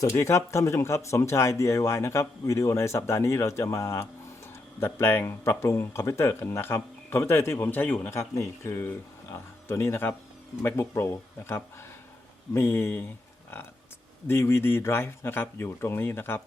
สวัสดีครับท่านผู้ชมครับสมชาย DIY นะครับวิดีโอในสัปดาห์นี้เราจะมาดัดแปลงปรับปรุงคอมพิวเตอร์กันนะครับคอมพิวเตอร์ที่ผมใช้อยู่นะครับนี่คืออตัวนี้นะครับ MacBook Pro นะครับมี DVD drive นะครับอยู่ตรงนี้นะครับ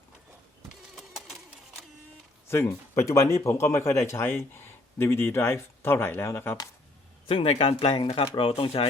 ซึ่งปัจจุบันนี้ผมก็ไม่ค่อยได้ใช้ DVD drive เท่าไหร่แล้วนะครับ ซึ่งในการแปลงนะครับเราต้องใช้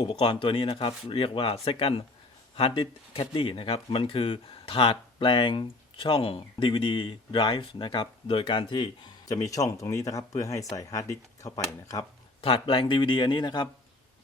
อุปกรณ์ตัวนี้นะครับ เรียกว่า second hard disk caddy นะครับ มันคือถาดแปลงช่อง DVD drive นะครับ โดยการที่จะมีช่องตรงนี้นะครับ เพื่อให้ใส่ hard disk เข้าไปนะครับ ถาดแปลง DVD อันนี้นะครับ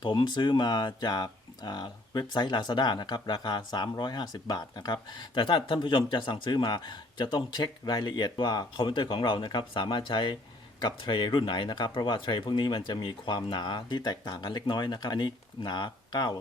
ผมซื้อมาจากาเว็บไซต์ Lazada นะครับ ราคา 350 บาทนะครับ แต่ถ้าท่านผู้ชมจะสั่งซื้อมาจะต้องเช็ครายละเอียดว่าคอมพิวเตอร์ของเรานะครับ สามารถใช้ กับเทรย์รุ่นไหนนะครับ เพราะว่าเทรย์พวกนี้มันจะมีความหนาที่แตกต่างกันเล็กน้อยนะครับ อันนี้หนา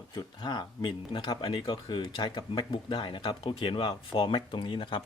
9.5 มิลนะครับ อันนี้ก็คือใช้กับ MacBook ได้นะครับเขาเขียนว่า for Mac ตรงนี้นะครับ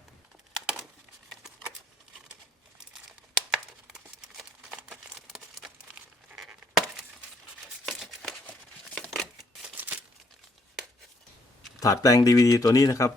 ถาดแปลง DVD ตัวนี้นะครับ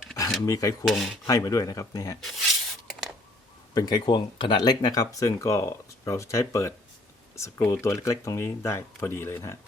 มีไขควงให้มาด้วยนะครับนี่ฮะ เป็นไขควงขนาดเล็กนะครับ ซึ่งก็เราใช้เปิดสกรูตัวเล็ก ๆ ตรงนี้ได้พอดีเลยนะฮะ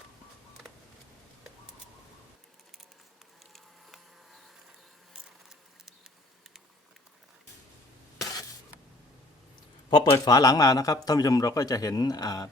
พอเปิดฝาหลังมานะครับท่านผู้ชมเราก็จะเห็น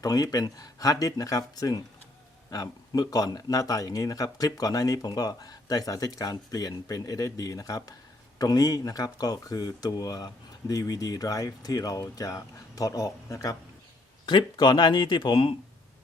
ตรงนี้เป็นฮาร์ดดิสก์นะครับ ซึ่งเมื่อก่อนหน้าตาอย่างนี้นะครับ คลิปก่อนหน้านี้ผมก็ได้สาธิตการเปลี่ยนเป็น SSD นะครับ ตรงนี้นะครับก็คือตัว DVD drive ที่เราจะถอดออกนะครับ คลิปก่อนหน้านี้ที่ผม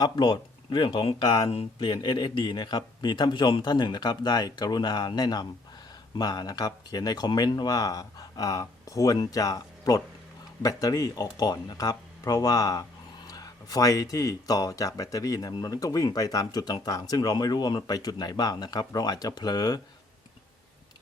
อัปโหลดเรื่องของการเปลี่ยน SSD นะครับ มีท่านผู้ชมท่านหนึ่งนะครับ ได้กรุณาแนะนำมานะครับ เขียนในคอมเมนต์ว่าควรจะปลดแบตเตอรี่ออกก่อนนะครับ เพราะว่าไฟที่ต่อจากแบตเตอรี่เนี่ยมันก็วิ่งไปตามจุดต่างๆ ซึ่งเราไม่รู้ว่ามันไปจุดไหนบ้างนะครับ เราอาจจะเผลอ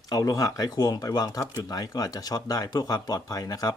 เอาโลหะไขควงไปวางทับจุดไหนก็อาจจะช็อตได้เพื่อความปลอดภัยนะครับ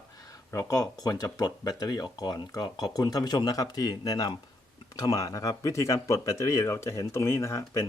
เราก็ควรจะปลดแบตเตอรี่ออกก่อน ก็ขอบคุณท่านผู้ชมนะครับที่แนะนำเข้ามานะครับ วิธีการปลดแบตเตอรี่เราจะเห็นตรงนี้นะฮะเป็น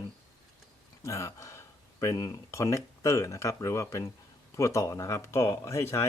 อ่าเป็นคอนเน c เตอร์นะครับหรือว่าเป็นขั้วต่อนะครับ ก็ให้ใช้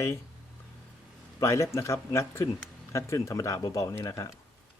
ปลายเล็บนะครับ งัดขึ้นงัดขึ้นธรรมดาเบาๆนี่นะครับ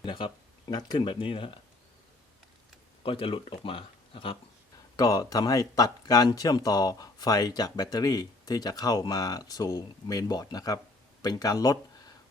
นี่นะครับ งัดขึ้นแบบนี้นะฮะก็จะหลุดออกมานะครับ ก็ทำให้ตัดการเชื่อมต่อไฟจากแบตเตอรี่ที่จะเข้ามาสู่เมนบอร์ดนะครับ เป็นการลด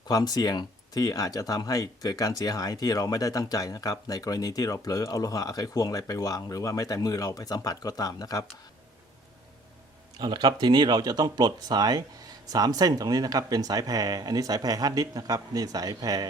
ความเสี่ยงที่อาจจะทำให้เกิดการเสียหายที่เราไม่ได้ตั้งใจนะครับ ในกรณีที่เราเผลอเอาโลหะอะไขควงอะไรไปวาง หรือว่าแม้แต่มือเราไปสัมผัสก็ตามนะครับเอาละครับทีนี้เราจะต้องปลดสาย 3 เส้นตรงนี้นะครับ เป็นสายแพร อันนี้สายแพรฮาร์ดดิสนะครับนี่สายแพร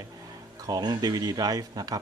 ของ DVD drive นะครับ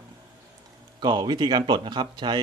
ก็วิธีการปลดนะครับ ใช้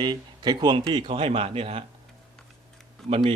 ไขควงที่เขาให้มาเนี่ยนะฮะมันมี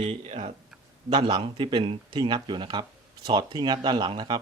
ด้านหลังที่เป็นที่งัดอยู่นะครับ สอดที่งัดด้านหลังนะครับ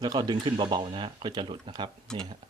แล้วก็ดึงขึ้นเบาๆนะฮะก็จะหลุดนะครับนี่ฮะ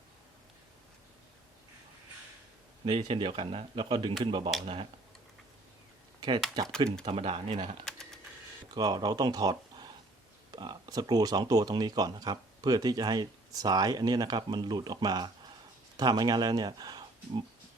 นี่เช่นเดียวกันนะ แล้วก็ดึงขึ้นเบาๆนะฮะแค่จับขึ้นธรรมดานี่นะฮะก็เราต้องถอดอสกรูสองตัวตรงนี้ก่อนนะครับ เพื่อที่จะให้สายอันนี้นะครับ มันหลุดออกมา ถ้าไม่งั้นแล้วเนี่ย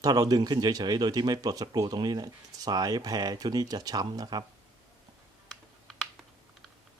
ถ้าเราดึงขึ้นเฉยๆ โดยที่ไม่ปลดสกรูตรงนี้เนี่ยสายแพรชุดนี้จะช้ำนะครับ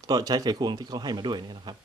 ก็ใช้ไขควงที่เขาให้มาด้วยนี่นะครับ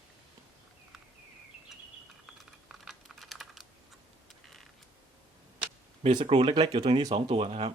มีสกรูเล็กๆ อยู่ตรงนี้สองตัวนะครับ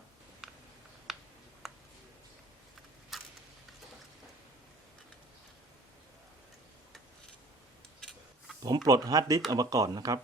ผมปลดฮาร์ดดิสก์ออกมาก่อนนะครับ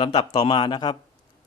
ลำดับต่อมานะครับ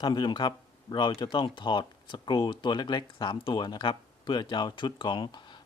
ท่านผู้ชมครับ เราจะต้องถอดสกรูตัวเล็กๆ 3 ตัวนะครับ เพื่อจะเอาชุดของ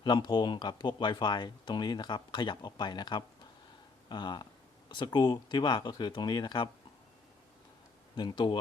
ลำโพงกับพวก Wi-Fi ตรงนี้นะครับ ขยับออกไปนะครับสกรูที่ว่าก็คือตรงนี้นะครับ 1 ตัว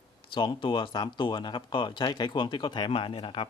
2 ตัว 3 ตัวนะครับ ก็ใช้ไขควงที่เขาแถมมาเนี่ยนะครับ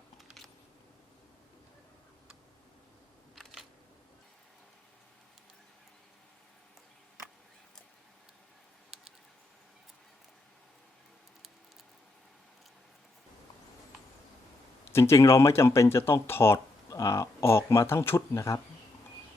จริงๆ เราไม่จำเป็นจะต้องถอดอาออกมาทั้งชุดนะครับ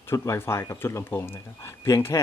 ชุด Wi-Fi กับชุดลำโพงนะครับ เพียงแค่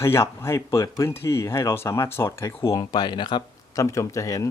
ขยับให้เปิดพื้นที่ให้เราสามารถสอดไขควงไปนะครับท่านผู้ชมจะเห็น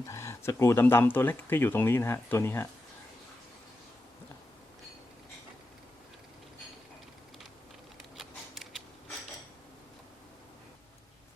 สกรูดำๆตัวเล็กที่อยู่ตรงนี้นะฮะตัวนี้ฮะ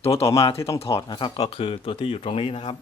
ตัวต่อมาที่ต้องถอดนะครับก็คือตัวที่อยู่ตรงนี้นะครับ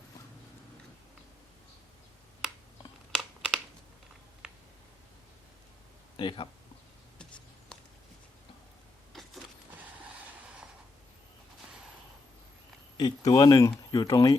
นี่ครับ อีกตัวหนึ่งอยู่ตรงนี้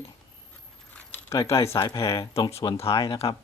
ใกล้ ๆ สายแพรตรงส่วนท้ายนะครับ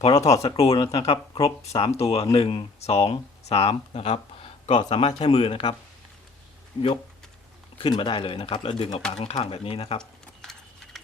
พอเราถอดสกรูนะครับ ครบ 3 ตัว 1 2 3 นะครับ ก็สามารถใช้มือนะครับ ยกขึ้นมาได้เลยนะครับ แล้วดึงออกมาข้างๆแบบนี้นะครับ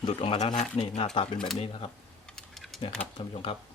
หลุดออกมาแล้วนะนี่หน้าตาเป็นแบบนี้นะครับเนี่ยครับท่านผู้ชมครับ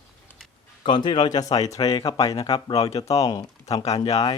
ก่อนที่เราจะใส่เทรเข้าไปนะครับ เราจะต้องทำการย้าย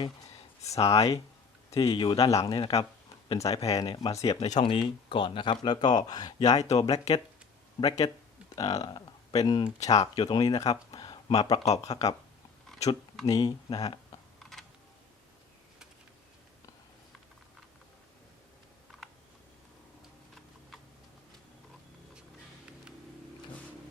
สายที่อยู่ด้านหลังนี่นะครับ เป็นสายแพรเนี่ยมาเสียบในช่องนี้ก่อนนะครับ แล้วก็ย้ายตัวแบล็กเก็ตแบล็กเก็ตเป็นฉากอยู่ตรงนี้นะครับ มาประกอบเข้ากับชุดนี้นะฮะ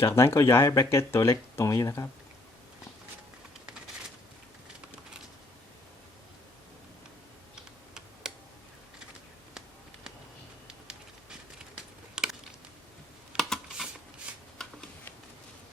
จากนั้นก็ย้ายแบล็กเก็ตตัวเล็กตรงนี้นะครับ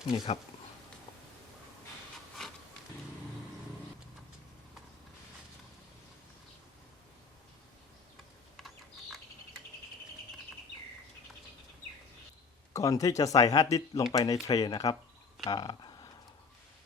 นี่ครับ ก่อนที่จะใส่ฮาร์ดดิสก์ลงไปในเทรย์นะครับ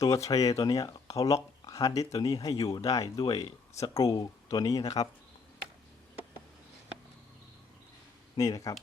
ตัวเทรย์ตัวนี้เขาล็อกฮาร์ดดิสก์ตัวนี้ให้อยู่ได้ด้วยสกรูตัวนี้นะครับ นี่นะครับ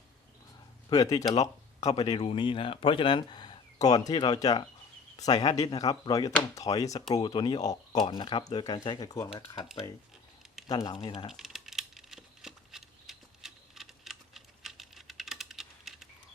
เพื่อที่จะล็อกเข้าไปในรูนี้นะเพราะฉะนั้นก่อนที่เราจะใส่ฮาร์ดดิสก์นะครับ เราจะต้องถอยสกรูตัวนี้ออกก่อนนะครับ โดยการใช้ไขควงและขัดไปด้านหลังนี่นะฮะ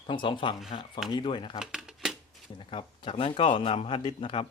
ทั้งสองฝั่งนะฮะฝั่งนี้ด้วยนะครับนี่นะครับ จากนั้นก็นำฮาร์ดดิสก์นะครับ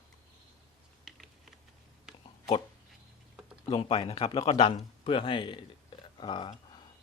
กดลงไปนะครับ แล้วก็ดันเพื่อให้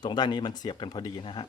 ตรงด้านนี้มันเสียบกันพอดีนะฮะ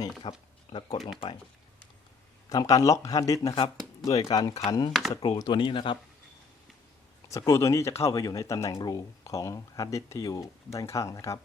นี่ครับแล้วกดลงไปทำการล็อกฮาร์ดดิสก์นะครับ ด้วยการขันสกรูตัวนี้นะครับสกรูตัวนี้จะเข้าไปอยู่ในตำแหน่งรูของฮาร์ดดิสก์ที่อยู่ด้านข้างนะครับ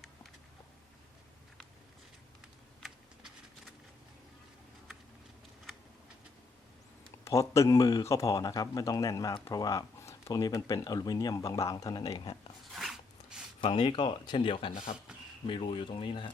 พอตึงมือก็พอนะครับ ไม่ต้องแน่นมาก เพราะว่าพวกนี้มันเป็นอลูมิเนียมบางๆเท่านั้นเองฮะฝั่งนี้ก็เช่นเดียวกันนะครับ มีรูอยู่ตรงนี้นะฮะ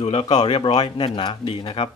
ดูแล้วก็เรียบร้อยแน่นหนาดีนะครับ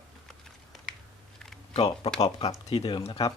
ก็ประกอบกับที่เดิมนะครับ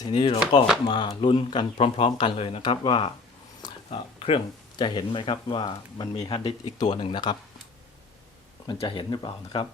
ทีนี้เราก็มาลุ้นกันพร้อม ๆ กันเลยนะครับว่าเครื่องจะเห็นไหมครับว่ามันมีฮาร์ดดิสก์อีกตัวหนึ่งนะครับ มันจะเห็นหรือเปล่านะครับ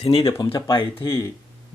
ทีนี้เดี๋ยวผมจะไปที่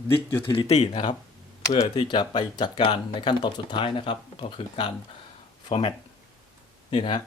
Disk Utility นะครับ เพื่อที่จะไปจัดการในขั้นตอนสุดท้ายนะครับ ก็คือการ format นี่นะฮะ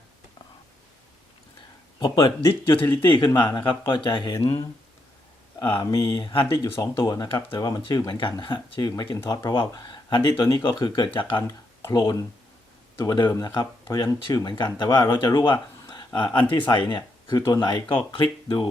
พอเปิด Disk Utility ขึ้นมานะครับ ก็จะเห็นมีฮาร์ดดิสอยู่ 2 ตัวนะครับ แต่ว่ามันชื่อเหมือนกันนะชื่อ Macintosh เพราะว่าฮาร์ดดิสตัวนี้ก็คือเกิดจากการโคลนตัวเดิมนะครับ เพราะฉะนั้นชื่อเหมือนกัน แต่ว่าเราจะรู้ว่าอ,อันที่ใส่เนี่ยคือตัวไหนก็คลิกดู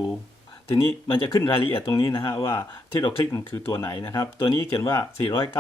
ทีนี้มันจะขึ้นรายละเอียดตรงนี้นะฮะว่าที่เราคลิกมันคือตัวไหนนะครับ ตัวนี้เขียนว่า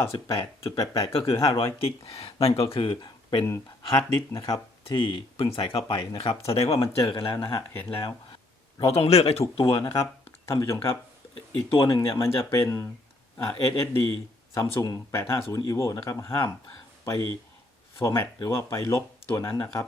498.88 ก็คือ 500 กิก นั่นก็คือเป็นฮาร์ดดิสนะครับ ที่เพิ่งใส่เข้าไปนะครับ แสดงว่ามันเจอกันแล้วนะฮะเห็นแล้ว เราต้องเลือกให้ถูกตัวนะครับท่านผู้ชมครับอีกตัวหนึ่งเนี่ยมันจะเป็นอ่า SSD Samsung 850 EVO นะครับห้ามไป format หรือว่าไปลบตัวนั้นนะครับ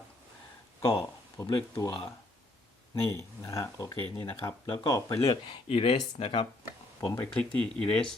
ก็ผมเลือกตัวนี่นะฮะโอเคนี่นะครับ แล้วก็ไปเลือก erase นะครับ ผมไปคลิกที่ erase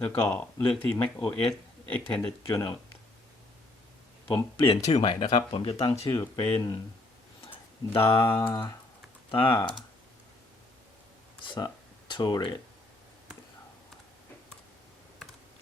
แล้วก็เลือกที่ Mac OS Extended Journal ผมเปลี่ยนชื่อใหม่นะครับ ผมจะตั้งชื่อเป็น data storage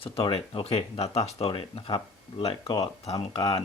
storage โอเค data storage นะครับ และก็ทำการ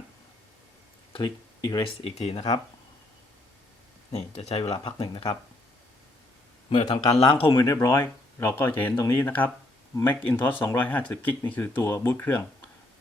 คลิก erase อีกทีนะครับ นี่จะใช้เวลาพักหนึ่งนะครับ เมื่อทำการล้างข้อมูลเรียบร้อย เราก็จะเห็นตรงนี้นะครับ Macintosh 250 กิกนี่คือตัวบูตเครื่อง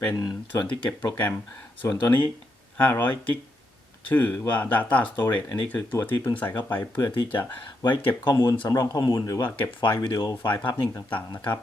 เป็นส่วนที่เก็บโปรแกรม ส่วนตัวนี้ 500 กิก ชื่อว่า Data Storage อันนี้คือตัวที่เพิ่งใส่เข้าไป เพื่อที่จะไว้เก็บข้อมูลสำรองข้อมูล หรือว่าเก็บไฟล์วิดีโอไฟล์ภาพนิ่งต่างๆนะครับ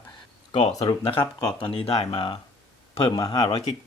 ก็สรุปนะครับก็ตอนนี้ได้มาเพิ่มมา 500 กิก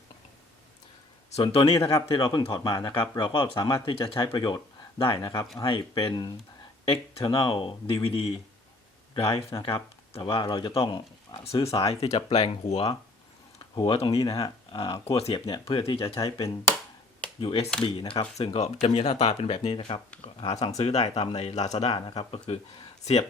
ส่วนตัวนี้นะครับที่เราเพิ่งถอดมานะครับ เราก็สามารถที่จะใช้ประโยชน์ได้นะครับ ให้เป็น external DVD drive นะครับ แต่ว่าเราจะต้องซื้อสายที่จะแปลงหัว หัวตรงนี้นะฮะขั้วเสียบเนี่ยเพื่อที่จะใช้เป็น USB นะครับ ซึ่งก็จะมีหน้าตาเป็นแบบนี้นะครับ หาสั่งซื้อได้ตามใน Lazada นะครับ ก็คือเสียบ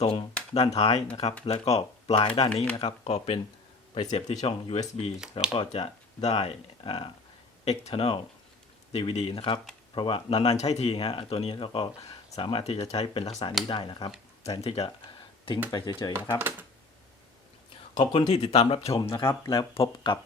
ตรงด้านท้ายนะครับ แล้วก็ปลายด้านนี้นะครับ ก็เป็นไปเสียบที่ช่อง USB เราก็จะได้ external DVD นะครับ เพราะว่านานๆใช้ทีฮะตัวนี้เราก็สามารถที่จะใช้เป็นลักษณะนี้ได้นะครับแทนที่จะทิ้งไปเฉยๆนะครับ ขอบคุณที่ติดตามรับชมนะครับ แล้วพบกับ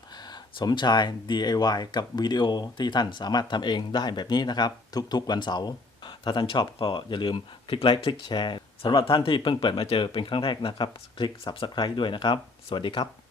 สมชาย DIY กับวิดีโอที่ท่านสามารถทำเองได้แบบนี้นะครับ ทุกๆวันเสาร์ถ้าท่านชอบก็อย่าลืมคลิกไลค์คลิกแชร์สำหรับท่านที่เพิ่งเปิดมาเจอเป็นครั้งแรกนะครับ คลิก Subscribe ด้วยนะครับ สวัสดีครับ